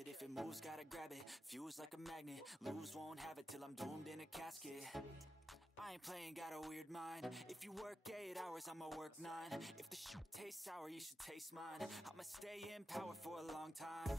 If it moves, gotta grab it. Fuse like a magnet. Lose, won't have it till I'm doomed in a casket. I ain't playing, got a weird mind. If you work eight hours, I'ma work nine. If the shoot tastes sour, you should taste mine. I'ma stay in power for a long time.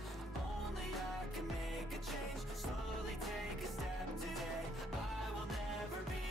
I can make a change. Slowly take a step today. I will never be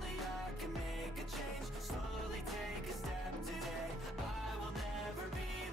Only I can make a change. Slowly take a step today. I will never be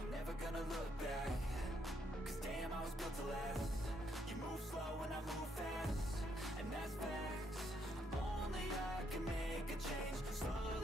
I'm never gonna look back. Cause damn, I was built to last. You move slow and I move fast. And that's facts. Only I can make a change. Slowly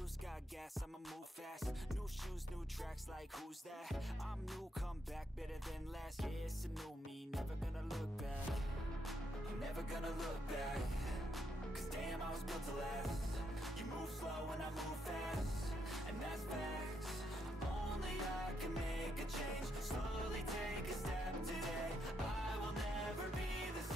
Got gas, I'ma move fast. New shoes, new tracks, like who's that? I'm new, come back, better than last Yeah, it's a new me, never gonna look back. Never gonna look back. Cause damn, I was built to last. You move slow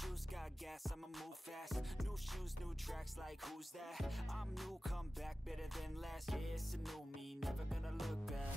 juice, got gas, I'ma move fast. New shoes, new tracks, like who's that? I'm new, come back, better than last. Yeah, it's a new me, never gonna look back.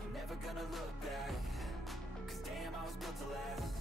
I'm never gonna look back. Cause damn, I was built to last.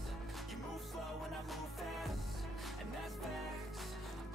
You move slow and I move fast. And that's facts.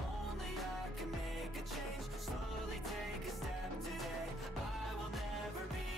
Only I can make a change. Slowly take a step today. I will never be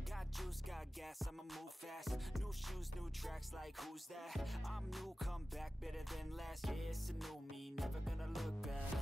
Got juice, got gas, I'ma move fast. New shoes, new tracks, like who's that? I'm new, come back, better than last Yeah, it's a new me, never gonna look back.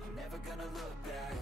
I'm never gonna look back.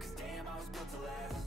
Cause damn, I was built to last.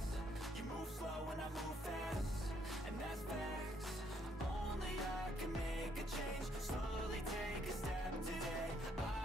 You move slow and I move fast. And that's facts. Only I can make a change. Slowly take a step today. I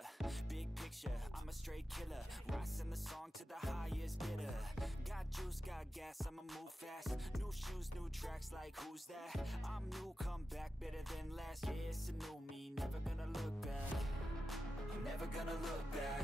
Big picture, I'm a straight killer. Rising the song to the highest bidder. Got juice, got gas, I'ma move fast. New shoes, new tracks, like who's that? I'm new, come back, better than last Yeah, it's a new me, never gonna look back. Never gonna look back.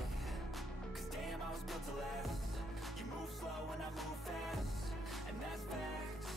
Cause damn, I was built to last. You move slow and I move fast. And that's facts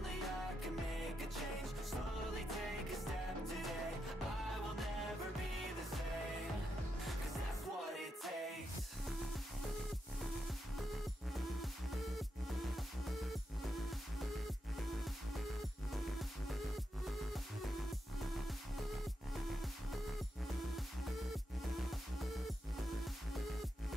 Only I can make a change. Slowly take a step today. I will never be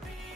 be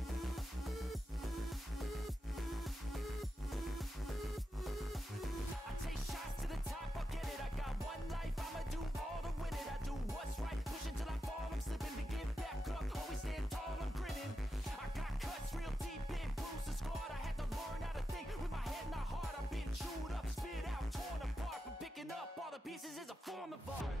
art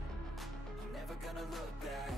I'm never gonna look back.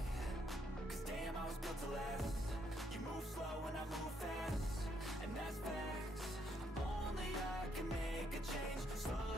Cause damn, I was built to last. You move slow and I move fast. And that's facts. Only I can make a change. Slowly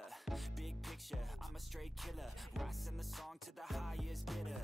Big picture, I'm a straight killer. Rising the song to the highest bidder.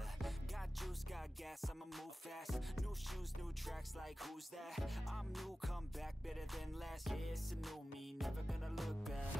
Got juice, got gas, I'ma move fast. New shoes, new tracks, like who's that? I'm new, come back, better than last Yeah, it's a new me, never gonna look back.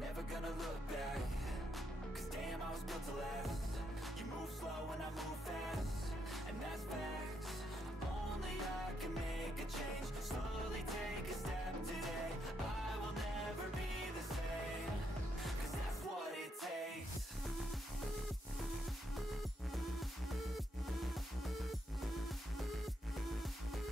Never gonna look back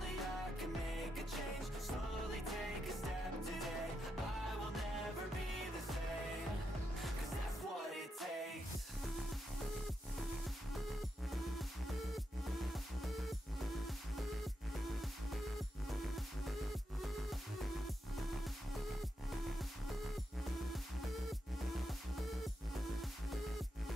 Only I can make a change. Slowly take a step today. I will never be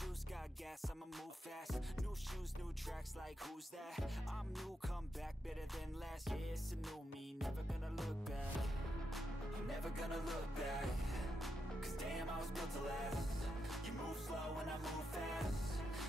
juice, got gas, I'ma move fast. New shoes, new tracks, like who's that? I'm new, come back better than last Yeah, it's a new me, never gonna look back. Never gonna look back. Cause damn, I was built to last. You move slow and I move fast.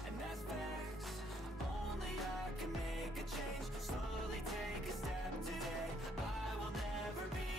And that's facts. Only I can make a change. Slowly take a step today. I will never be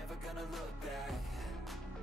never gonna look back,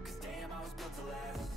cause damn, I was built to last.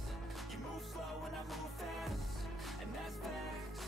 You move slow and I move fast, and that's facts.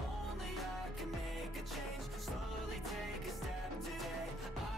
Only I can make a change. Slowly take a step today. I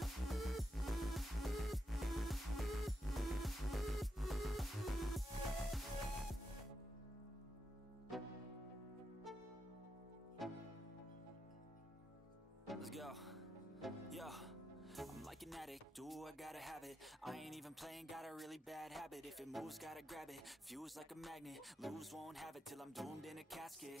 do I gotta have it? I ain't even playing, got a really bad habit. If it moves, gotta grab it, fuse like a magnet. Lose, won't have it till I'm doomed in a casket.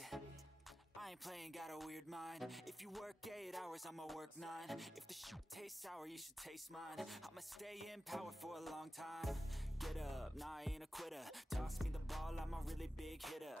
I ain't playing, got a weird mind. If you work 8 hours, I'ma work 9 If the shit tastes sour, you should taste mine. I'ma stay in power for a long time. Get up, nah, I ain't a quitter. Toss me the ball, I'm a really big hitter.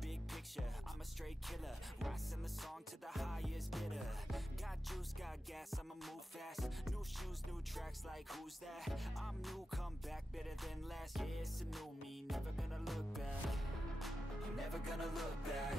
Big picture, I'm a straight killer. Rising the song to the highest bidder Got juice, got gas, I'ma move fast. New shoes, new tracks, like who's that? I'm new, come back better than last Yeah, it's a new me, never gonna look back. Never gonna look back.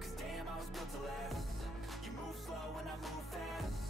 Cause damn, I was built to last. You move slow and I move fast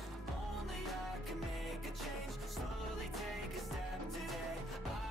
I can make a change. Slowly take a step today. I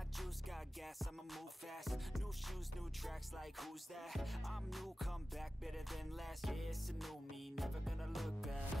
Got juice, got gas, I'ma move fast. New shoes, new tracks, like who's that? I'm new, come back, better than last Yeah, it's a new me, never gonna look back.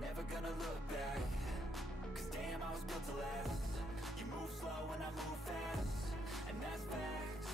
Never gonna look back. Cause damn, I was built to last. You move slow and I move fast. And that's facts.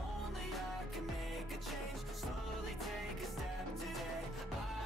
Only I can make a change. Slowly take a step today. I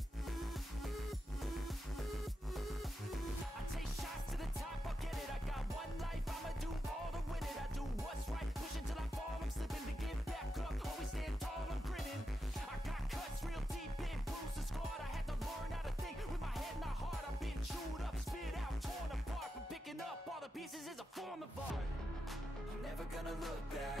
gonna look back.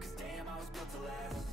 Cause damn, I was built to last.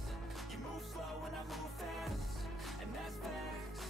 You move slow and I move fast. And that's facts.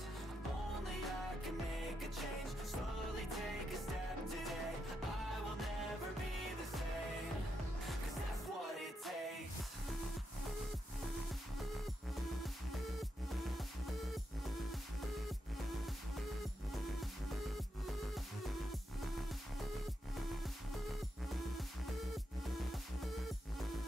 Only I can make a change. Slowly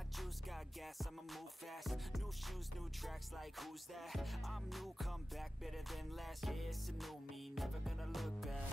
Got juice, got gas, I'ma move fast. New shoes, new tracks, like who's that? I'm new, come back, better than last Yeah, it's a new me, never gonna look back.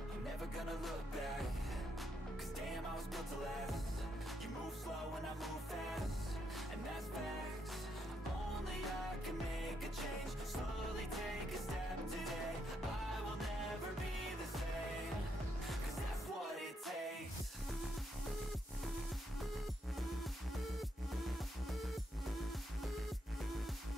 I'm never gonna look back. Cause damn, I was built to last. You move slow and I move fast. And that's facts. Only I can make a change. Slowly take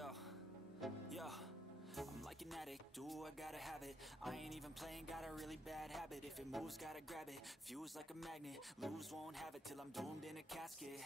Let's. Yo, I'm like an addict, do I gotta have it? I ain't even playing, got a really bad habit. If it moves, gotta grab it, fuse like a magnet Lose, won't have it till I'm doomed in a casket.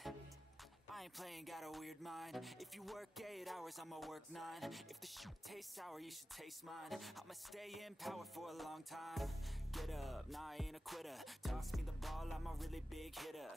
I ain't playing, got a weird mind. If you work 8 hours, I'ma work 9 If the shoot tastes sour, you should taste mine. I'ma stay in power for a long time. Get up, nah, I ain't a quitter. Toss me the ball, I'm a really big hitter.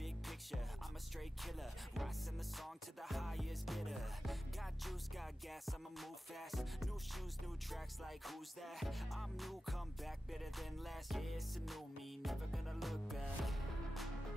Big picture, I'm a straight killer. Rising the song to the highest bidder juice, got gas, I'ma move fast. New shoes, new tracks, like who's that? I'm new, come back, better than last Yeah, it's a new me, never gonna look back.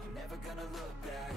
I'm never gonna look back.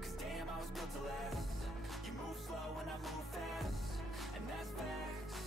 Cause damn, I was built to last. You move slow and I move fast. And that's facts.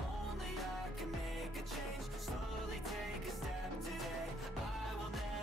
Only I can make a change. Slowly take a step today. I will never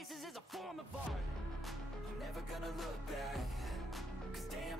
pieces is a form of art. I'm never gonna look back Cause damn,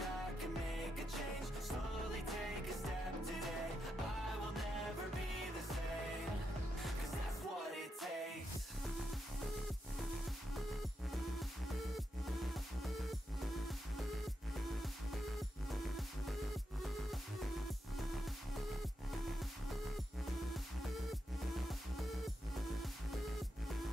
I can make a change. Slowly take a step today. I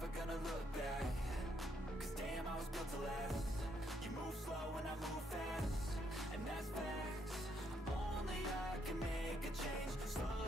never gonna look back. Cause damn, I was built to last. You move slow and I move fast. And that's facts. Only I can make a change. Slowly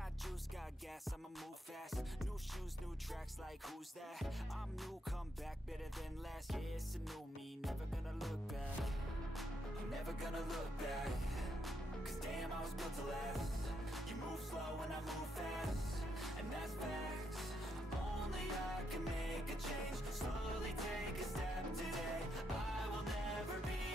Got juice, got gas, I'ma move fast. New shoes, new tracks, like who's that? I'm new, come back, better than last Yeah, it's a new me, never gonna look back. I'm never gonna look back. Cause damn, I was built to last. You move slow and I move fast. And that's facts. Only I can make a change. Slowly take a step today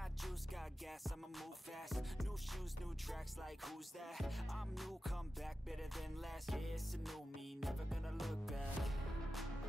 Got juice, got gas, I'ma move fast. New shoes, new tracks, like who's that? I'm new, come back, better than last Yeah, it's a new me, never gonna look back.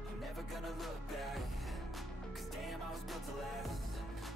I'm never gonna look back. Cause damn, I was built to last.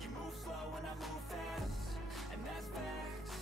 You move slow and I move fast. And that's facts.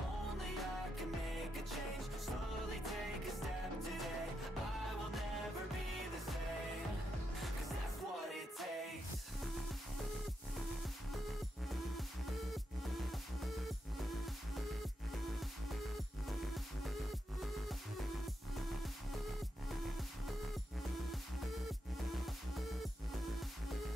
Only I can make a change. Slowly take a step today. I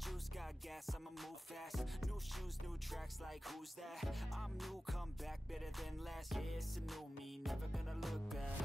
Juice, got gas, I'ma move fast. New shoes, new tracks, like who's that? I'm new, come back, better than last. Yeah, it's a new me, never gonna look back.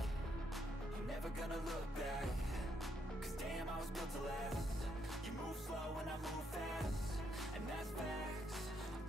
Never gonna look back. Cause damn, I was built to last. You move slow and I move fast. And that's facts.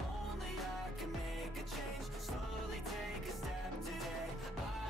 Only I can make a change. Slowly take a step today. I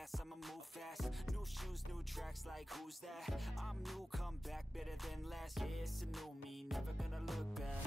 gas, I'ma move fast. New shoes, new tracks, like who's that? I'm new, come back, better than last. Yeah, it's a new me, never gonna look back.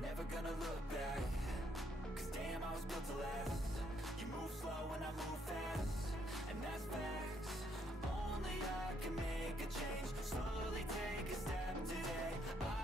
Never gonna look back. Cause damn, I was built to last. You move slow and I move fast. And that's facts. Only I can make a change. Slowly take a step today. I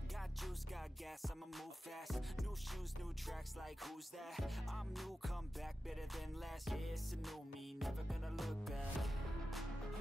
Got juice, got gas, I'ma move fast. New shoes, new tracks, like who's that? I'm new, come back, better than last. Yeah, it's a new me, never gonna look back.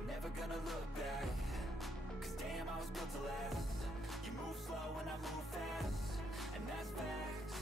Never gonna look back. Cause damn, I was built to last. You move slow and I move fast. And that's facts.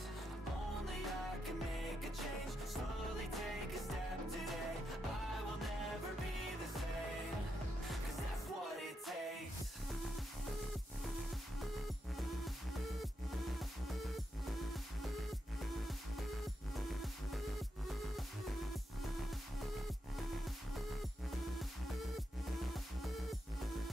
Only I can make a change. Slowly take a step today. I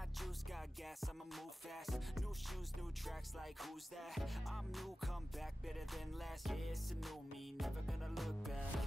Got juice, got gas, I'ma move fast. New shoes, new tracks, like who's that? I'm new, come back, better than last Yeah, it's a new me, never gonna look back.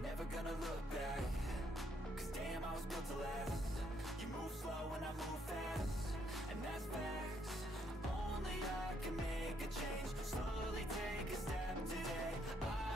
Never gonna look back. Cause damn, I was built to last. You move slow and I move fast. And that's facts. Only I can make a change. Slowly take a step today. I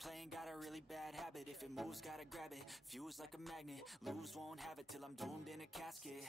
Playing, got a really bad habit. If it moves, gotta grab it, fuse like a magnet. Lose, won't have it till I'm doomed in a casket.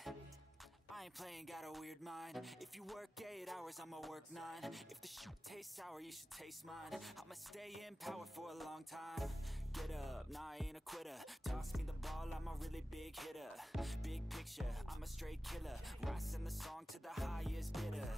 I ain't playing, got a weird mind. If you work 8 hours, I'ma work 9 If the shoot tastes sour, you should taste mine. I'ma stay in power for a long time. Get up, nah, I ain't a quitter. Toss me the ball, I'm a really big hitter. Big picture, I'm a straight killer. Rising the song to the highest bidder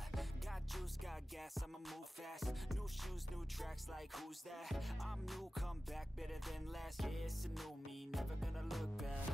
Got juice, got gas, I'ma move fast. New shoes, new tracks, like who's that? I'm new, come back, better than last. Yeah, it's a new me, never gonna look back.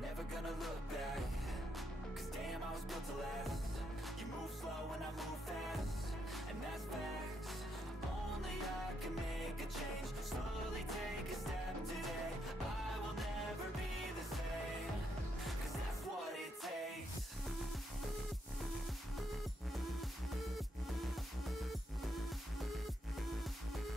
Never gonna look back. Cause damn, I was built to last. You move slow and I move fast. And that's facts. Only I can make a change. Slowly take a step today. I